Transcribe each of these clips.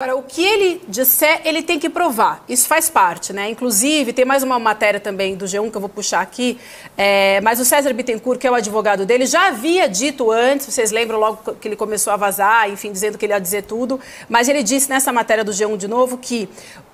Agora, o que ele disser, ele tem que provar. Isso faz parte, né? Inclusive, tem mais uma matéria também do G1 que eu vou puxar aqui, é, mas o César Bittencourt, que é o advogado dele, já havia dito antes, vocês lembram logo que ele começou a vazar, enfim, dizendo que ele ia dizer tudo, mas ele disse nessa matéria do G1 de novo que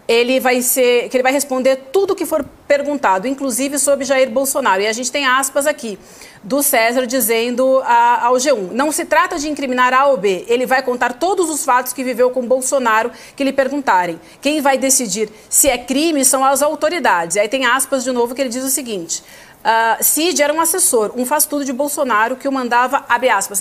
ele vai ser, que ele vai responder tudo o que for perguntado, inclusive sobre Jair Bolsonaro. E a gente tem aspas aqui do César dizendo a, ao G1: não se trata de incriminar A ou B, ele vai contar todos os fatos que viveu com Bolsonaro que lhe perguntarem. Quem vai decidir se é crime são as autoridades. E aí tem aspas de novo que ele diz o seguinte: Uh, Cid era um assessor, um faz-tudo de Bolsonaro que o mandava, abre aspas,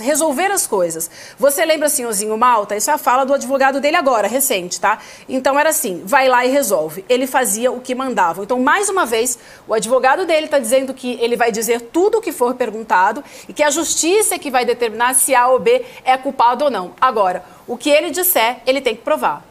resolver as coisas. Você lembra, senhorzinho Malta? Isso é a fala do advogado dele agora, recente, tá? Então era assim, vai lá e resolve. Ele fazia o que mandava. Então, mais uma vez, o advogado dele está dizendo que ele vai dizer tudo o que for perguntado e que a justiça é que vai determinar se A ou B é culpado ou não. Agora, o que ele disser, ele tem que provar.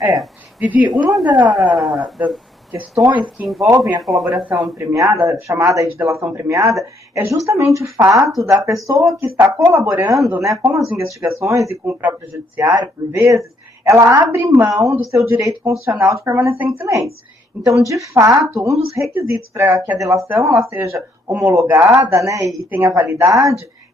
É, Vivi, uma da, da questões que envolvem a colaboração premiada, chamada de delação premiada, é justamente o fato da pessoa que está colaborando né, com as investigações e com o próprio judiciário, por vezes, ela abre mão do seu direito constitucional de permanecer em silêncio. Então, de fato, um dos requisitos para que a delação ela seja homologada né, e tenha validade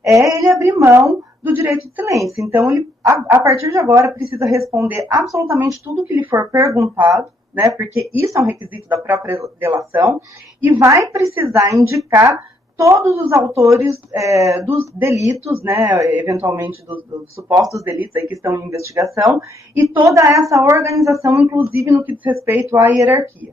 é ele abrir mão do direito de silêncio. Então, ele, a, a partir de agora, precisa responder absolutamente tudo que lhe for perguntado, né? Porque isso é um requisito da própria delação, e vai precisar indicar todos os autores é, dos delitos, né, eventualmente dos, dos, supostos delitos aí que estão em investigação, e toda essa organização, inclusive no que diz respeito à hierarquia.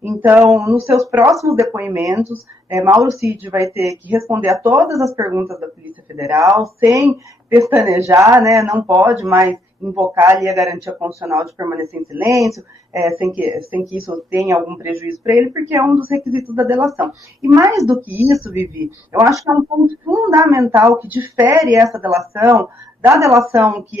Então, nos seus próximos depoimentos, é, Mauro Cid vai ter que responder a todas as perguntas da Polícia Federal, sem pestanejar, né, não pode mais invocar ali a garantia constitucional de permanecer em silêncio, é, sem, que, sem que isso tenha algum prejuízo para ele, porque é um dos requisitos da delação. E mais do que isso, Vivi, eu acho que é um ponto fundamental que difere essa delação da delação que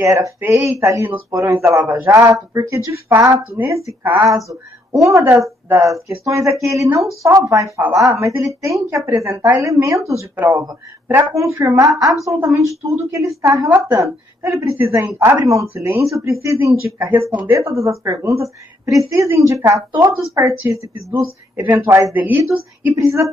era feita ali nos porões da Lava Jato, porque de fato, nesse caso, uma das, das, questões é que ele não só vai falar, mas ele tem que apresentar elementos de prova para confirmar absolutamente tudo que ele está relatando. Então, ele precisa abrir mão de silêncio, precisa indicar, responder todas as perguntas, precisa indicar todos os partícipes dos eventuais delitos e precisa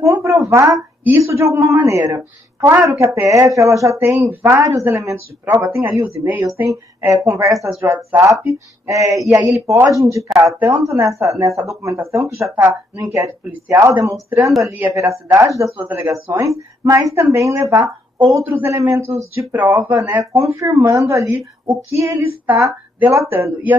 comprovar isso de alguma maneira. Claro que a PF ela já tem vários elementos de prova, tem ali os e-mails, tem é, conversas de WhatsApp, é, e aí ele pode indicar tanto nessa, nessa documentação que já está no inquérito policial, demonstrando ali a veracidade das suas alegações, mas também levar outros elementos de prova, né, confirmando ali o que ele está delatando. E a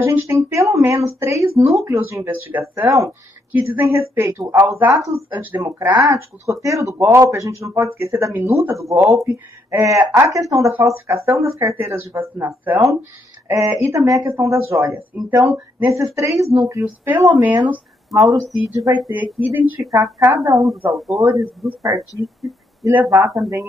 gente tem pelo menos três núcleos de investigação que dizem respeito aos atos antidemocráticos, roteiro do golpe, a gente não pode esquecer da minuta do golpe, é, a questão da falsificação das carteiras de vacinação é, e também a questão das joias. Então, nesses três núcleos, pelo menos, Mauro Cid vai ter que identificar cada um dos autores, dos partícipes e levar também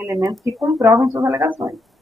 elementos que comprovem suas alegações.